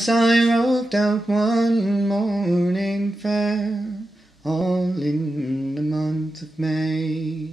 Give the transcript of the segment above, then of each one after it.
As I roved out one morning fair, all in the month of May,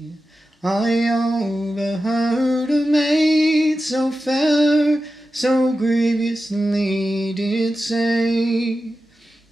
I overheard a maid so fair, so grievously did say,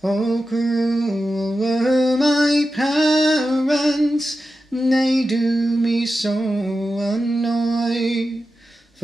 Oh, cruel were my parents, they do me so annoy.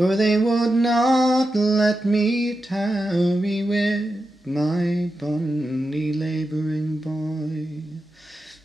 For they would not let me tarry with my bonny labouring boy.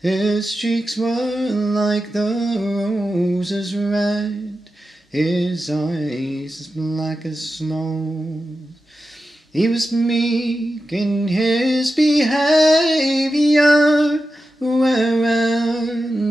His cheeks were like the roses red, his eyes as black as snow. He was meek in his behaviour wherever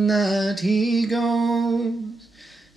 that he goes.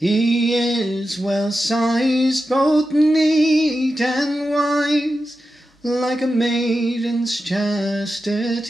He is well sized, both neat and wise, like a maiden's chastity.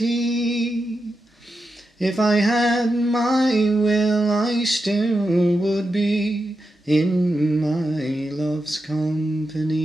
If I had my will, I still would be in my love's company.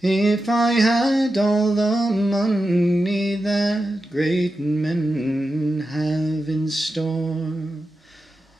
If I had all the money that great men have in store,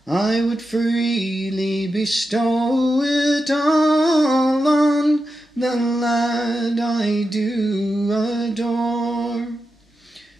I would freely bestow it all on the lad I do adore.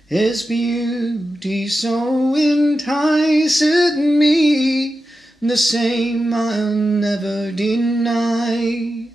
His beauty so enticed me, the same I'll never deny.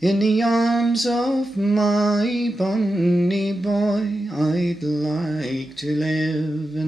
In the arms of my bonny boy, I'd like to live.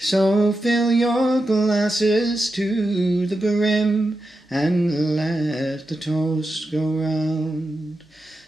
So fill your glasses to the brim and let the toast go round.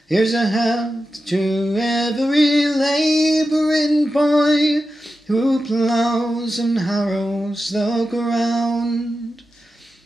Here's a health to every labouring boy who ploughs and harrows the ground.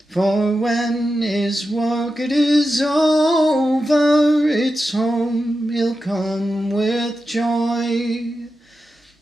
For when his work it is over, it's home he'll come with joy.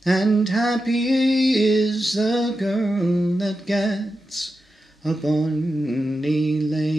And happy is the girl that gets a bonny boy.